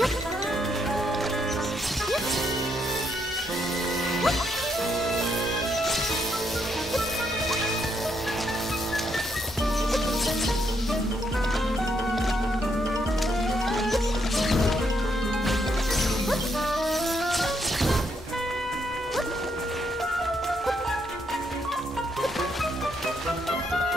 よっ。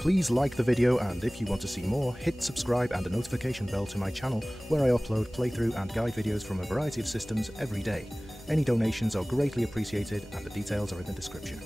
please like the video and if you want to see more, hit subscribe and the notification bell to my channel where I upload playthrough and guide videos from a variety of systems every day. Any donations are greatly appreciated and the details are in the description.